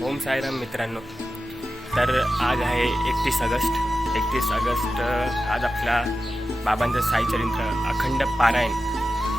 ओम साईराम मित्रांनो. तर आज आहे एकतीस ऑगस्ट. एकतीस ऑगस्ट आज आपला बाबांचं साईचरित्र अखंड पारायण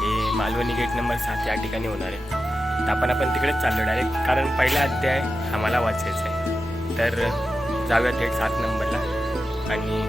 हे मालवणी गेट नंबर सात या ठिकाणी होणार आहे. तर आपण आपण तिकडेच चाललो डायरेक्ट कारण पहिला अध्याय आम्हाला वाचायचा आहे. तर जाऊया थेट सात नंबरला. आणि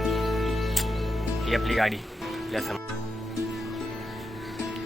ही आपली गाडी आपल्यासमोर.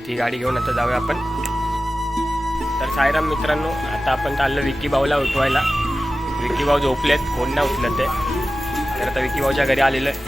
ती गाडी घेऊन आता जाऊया आपण. तर साईराम मित्रांनो आता आपण चाललो विकी भाऊला उठवायला. विकी भाऊ झोपलेत फोन नाही उचलत आहे तर आता विकी भाऊच्या घरी आलेलं आहे.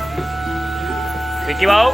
विकी भाऊ!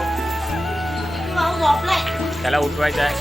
त्याला उठवायचं आहे.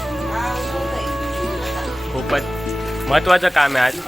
खूपच महत्त्वाचं काम आहे आज.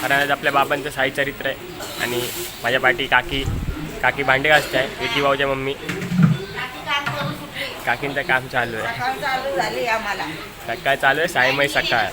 कारण आज आपल्या बाबांचं साई चरित्र आहे. आणि माझ्या पाठी काकी काकी भांडे घासते आहे विकी भाऊच्या मम्मी. काकींचं काम चालू आहे. सकाळ चालू आहे साईमय सकाळ.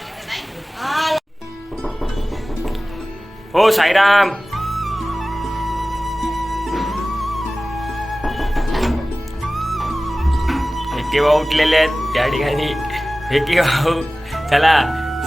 हा, हो साईराम भाऊ उठलेले आहेत? त्या ठिकाणी. विकी भाऊ चला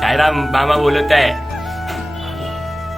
साईराम मामा बोलत आहे.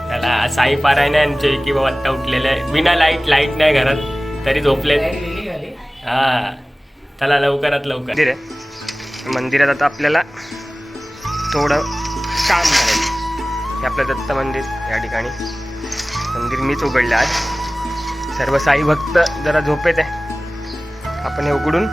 त्याला साई पारायण आहे आमचे विकी भाऊ आत्ता उठलेले आहे बिना लाइट लाइट नाही घरात. तरी झोपलेत. हा. चला लवकरात लवकर. मंदिरात आता आपल्याला थोडं काम हे आपलं दत्त मंदिर या ठिकाणी. मंदिर मीच उघडलं आज. सर्व साई भक्त जरा झोपेत आहे. आपण हे उघडून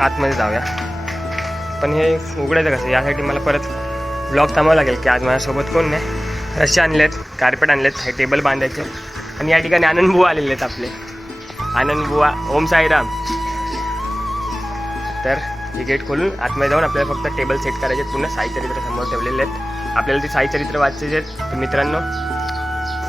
आतमध्ये जाऊया. पण हे उघडायचं कसं? यासाठी मला परत ब्लॉग थांबावं लागेल की आज माझ्यासोबत कोण नाही. रशी आणलेत कार्पेट आणलेत हे टेबल बांधायचे. आणि या ठिकाणी आनंद बुवा आलेले आहेत आपले. आनंद बुवा ओम साईराम. तर हे गेट खोलून आतमध्ये जाऊन आपल्याला फक्त टेबल सेट करायचे पूर्ण पुन्हा समोर ठेवलेले आहेत. आपल्याला ते साई चरित्र वाचायचे आहेत तर मित्रांनो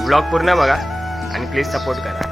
ब्लॉग पूर्ण बघा आणि प्लीज सपोर्ट करा.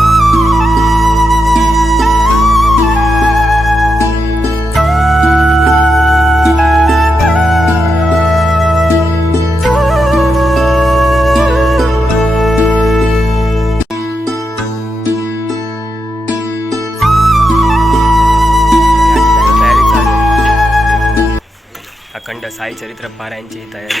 अखंड साई चरित्र पारायणची तयारी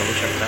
बघू शकता.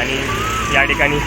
आणि या ठिकाणी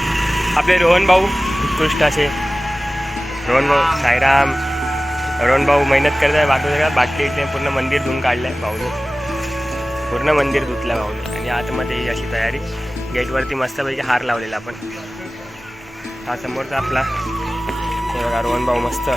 आपले रोहन भाऊ उत्कृष्ट असे. रोहन भाऊ साईराम. रोहन भाऊ मेहनत करत आहे बाकी सगळ्या बाकी इथे पूर्ण मंदिर धुवून काढलं आहे भाऊने. पूर्ण मंदिर धुतलं भाऊने. आणि आतमध्ये अशी तयारी. गेटवरती मस्तपैकी हार लावलेला आपण. हा समोरचा आपला. रोहन भाऊ मस्त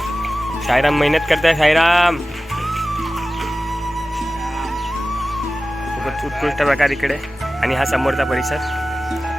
साईराम मेहनत करताय साईराम. खूपच उत्कृष्ट प्रकार इकडे. आणि हा समोरचा परिसर.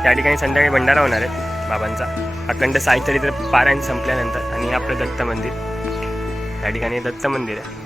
त्या ठिकाणी संध्याकाळी भंडारा होणार आहे बाबांचा. अखंड साई चरित्र पारायण संपल्यानंतर. आणि हे आपलं दत्त मंदिर. त्या ठिकाणी दत्त मंदिर आहे.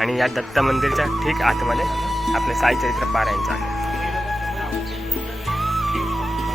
आणि या दत्त मंदिरच्या ठीक आतमध्ये आपलं साई चरित्र पारायण चालू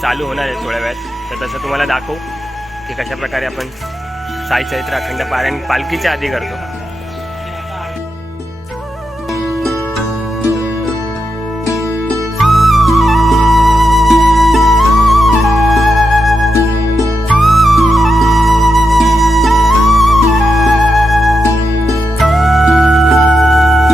चालू होणार आहे थोड्या वेळात. तर तसं तुम्हाला दाखवू की कशा प्रकारे आपण साई चरित्र अखंड पारायण पालखीच्या आधी करतो.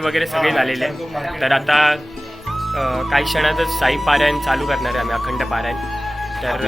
वगैरे सगळे झालेले आहे. तर आता काही क्षणातच साई पारायण चालू करणार आहे आम्ही अखंड पारायण. तर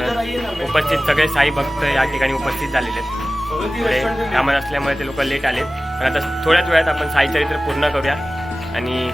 उपस्थित सगळे साई भक्त या ठिकाणी उपस्थित झालेले आहेत. कामात असल्यामुळे ते लोक लेट आले पण आता थोड्याच वेळात आपण साई चरित्र पूर्ण करूया. आणि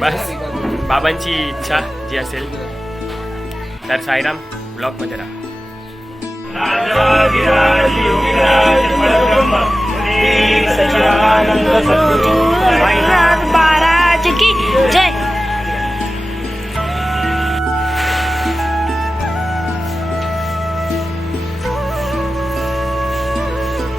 बस बाबांची इच्छा जी असेल तर साईराम ब्लॉगमध्ये राहा. महाराज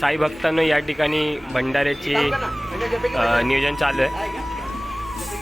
साई भक्तांनो या ठिकाणी भंडाऱ्याची नियोजन चालू आहे.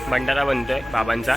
भंडारा बनतो आहे बाबांचा.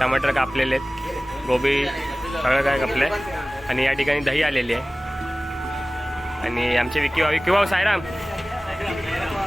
टमाटर कापलेले आहेत. गोबी सगळं काय कापलं आहे आणि या ठिकाणी दही आलेली आहे. आणि आमचे विकी भाऊ विकी भाऊ साईराम.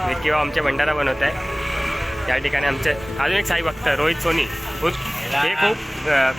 विकी भाऊ आमचे भंडारा बनवत आहे. या ठिकाणी आमचे अजून एक साई भक्त रोहित सोनी. खूप हे खूप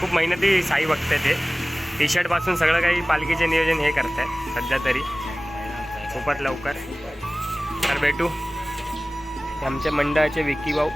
खूप मेहनती साई भक्त आहे ते टी शर्टपासून सगळं काही पालखीचे नियोजन हे करत आहे सध्या तरी. खूपच लवकर. तर भेटू. आमच्या मंडळाचे विक्की भाऊ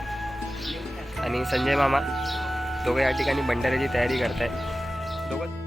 आणि संजय मामा दोघं या ठिकाणी भंडाऱ्याची तयारी करतायत. दोघं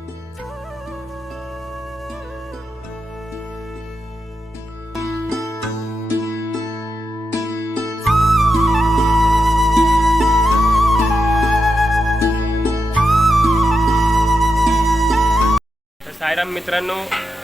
सायराम साईराम मित्रांनो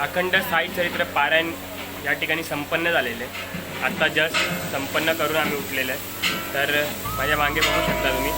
अखंड साई चरित्र पारायण या ठिकाणी संपन्न झालेले. आहे आत्ता जस्ट संपन्न करून आम्ही उठलेलं. आहे तर माझ्या मागे बघू शकता तुम्ही.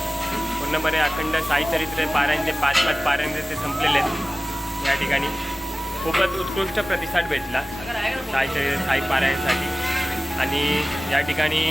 पूर्णपणे अखंड साई चरित्र पारायण जे पाच पाच पारायण जे ते संपलेले आहेत. या ठिकाणी खूपच उत्कृष्ट प्रतिसाद भेटला साईचरित्र साई पारायणसाठी. आणि या ठिकाणी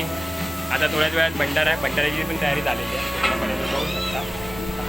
आता थोड्याच वेळात भंडारा आहे भंडाऱ्याची पण तयारी झालेली आहे. पूर्णपणे बघू शकता.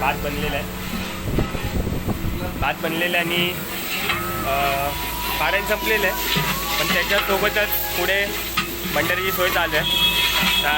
भात बनलेला आहे. भात बनलेले आणि पारायण संपलेलं आहे. पण त्याच्यासोबतच पुढे भंडाऱ्याची सोय चालू आहे. तर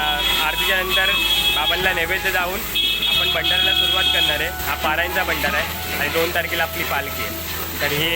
आरतीच्या नंतर बाबांना नैवेद्य जाऊन आपण भंडाऱ्याला सुरुवात करणार आहे. हा पारायणचा भंडारा आहे आणि दोन तारखेला आपली पालखी आहे. तर हे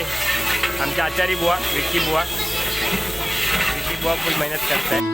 आमच्या आचारी बुवा विक्की बुवा. विक्की बुवा फुल मेहनत करत आहे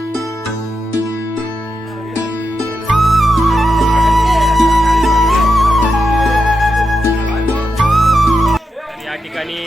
तर या ठिकाणी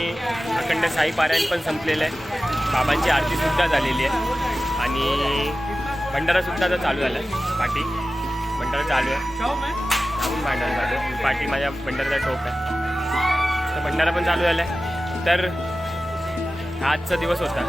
अखंड साई पारायण पण संपलेलं आहे. बाबांची आरतीसुद्धा झालेली आहे. आणि भंडारासुद्धा आता चालू झाला. आहे पाठी भंडारा चालू आहे. आपण भंडारा चालू आहे पाठी माझ्या भंडाराचा टोप आहे. तर भंडारा पण चालू झाला आहे तर आजचा दिवस होता.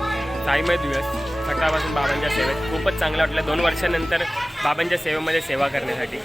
साईमय दिवस. सकाळपासून बाबांच्या सेवेत. खूपच चांगलं वाटलं. दोन वर्षानंतर बाबांच्या सेवेमध्ये सेवा करण्यासाठी.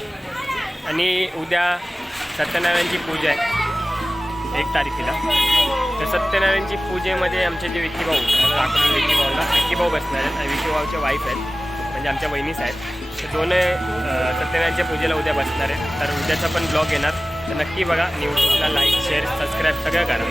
आणि उद्या सत्यनारायणची पूजा आहे. एक तारखेला. सत्यनारायणची पूजेमध्ये आमचे जे विक्की भाऊ मला दाखवले विक्की भाऊला विक्की भाऊ बसणार आहेत. आणि विक्की भाऊच्या वाईफ आहेत म्हणजे आमच्या बहिणीच आहेत. दोन सत्यनारायणच्या पूजेला उद्या बसणार आहेत. तर उद्याचा पण ब्लॉग येणार. तर नक्की बघा न्यूजला लाईक शेअर सबस्क्राईब सगळं करा.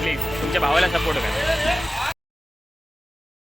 प्लीज तुमच्या भावाला सपोर्ट करा.